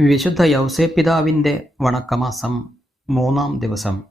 വിശുദ്ധ യൗസേപ്പിതാവിന്റെ വണക്കമാസം മൂന്നാം ദിവസം.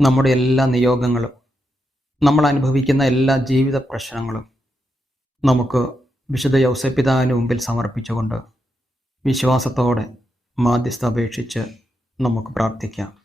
നമ്മുടെ എല്ലാ നിയോഗങ്ങളും നമ്മൾ അനുഭവിക്കുന്ന എല്ലാ ജീവിത പ്രശ്നങ്ങളും നമുക്ക് വിശുദ്ധ യൗസേപ്പിതാവിന് മുമ്പിൽ സമർപ്പിച്ചുകൊണ്ട് വിശ്വാസത്തോടെ മാധ്യസ്ഥ അപേക്ഷിച്ച് നമുക്ക് പ്രാർത്ഥിക്കാം.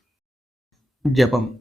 ജപം.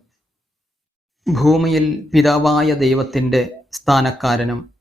ഭൂമിയിൽ പിതാവായ ദൈവത്തിന്റെ സ്ഥാനക്കാരനും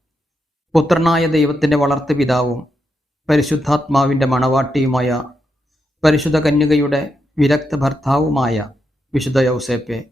പുത്രനായ ദൈവത്തിന്റെ വളർത്ത് പിതാവും പരിശുദ്ധാത്മാവിന്റെ മണവാട്ടിയുമായ പരിശുദ്ധ കന്യകയുടെ വിരക്ത ഭർത്താവുമായ വിശുദ്ധ യൗസേപ്പെ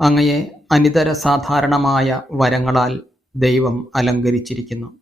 അങ്ങയെ അനിതര സാധാരണമായ വരങ്ങളാൽ ദൈവം അലങ്കരിച്ചിരിക്കുന്നു.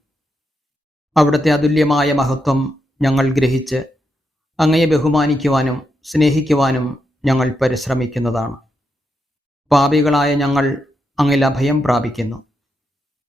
അവിടുത്തെ അതുല്യമായ മഹത്വം ഞങ്ങൾ ഗ്രഹിച്ച് അങ്ങയെ ബഹുമാനിക്കുവാനും സ്നേഹിക്കുവാനും ഞങ്ങൾ പരിശ്രമിക്കുന്നതാണ്. പാപികളായ ഞങ്ങൾ അങ്ങിൽ അഭയം പ്രാപിക്കുന്നു.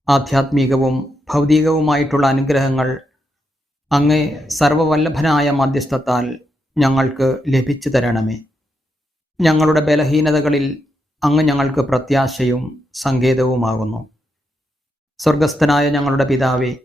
ആധ്യാത്മികവും ഭൗതികവുമായിട്ടുള്ള അനുഗ്രഹങ്ങൾ അങ്ങേ സർവവല്ലഭനായ മധ്യസ്ഥത്താൽ ഞങ്ങൾക്ക് ലഭിച്ചു തരണമേ. ഞങ്ങളുടെ ബലഹീനതകളിൽ അങ്ങ് ഞങ്ങൾക്ക് പ്രത്യാശയും സങ്കേതവുമാകുന്നു. സ്വർഗസ്ഥനായ ഞങ്ങളുടെ പിതാവേ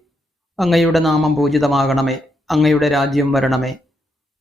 അങ്ങയുടെ നാമം പൂജിതമാകണമേ അങ്ങയുടെ രാജ്യം വരണമേ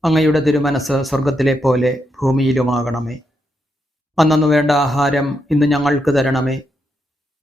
അങ്ങയുടെ തിരുമനസ് സ്വർഗത്തിലെ പോലെ ഭൂമിയിലുമാകണമേ. അന്നു വേണ്ട ആഹാരം ഇന്ന് ഞങ്ങൾക്ക് തരണമേ.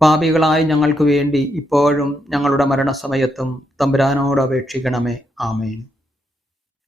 പാപികളായി ഞങ്ങൾക്ക് വേണ്ടി ഇപ്പോഴും ഞങ്ങളുടെ മരണസമയത്തും തമ്പുരാനോട് അപേക്ഷിക്കണമേ. ആമേൻ.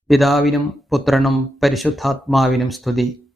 പിതാവിനും പുത്രനും പരിശുദ്ധാത്മാവിനും സ്തുതി.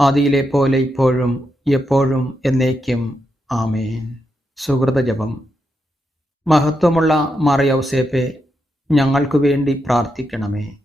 ആദിയിലെ പോലെ ഇപ്പോഴും എപ്പോഴും എന്നേക്കും. ആമേൻ. സുഹൃത ജപം. മഹത്വമുള്ള മറിയൗസേപ്പെ ഞങ്ങൾക്കു വേണ്ടി പ്രാർത്ഥിക്കണമേ.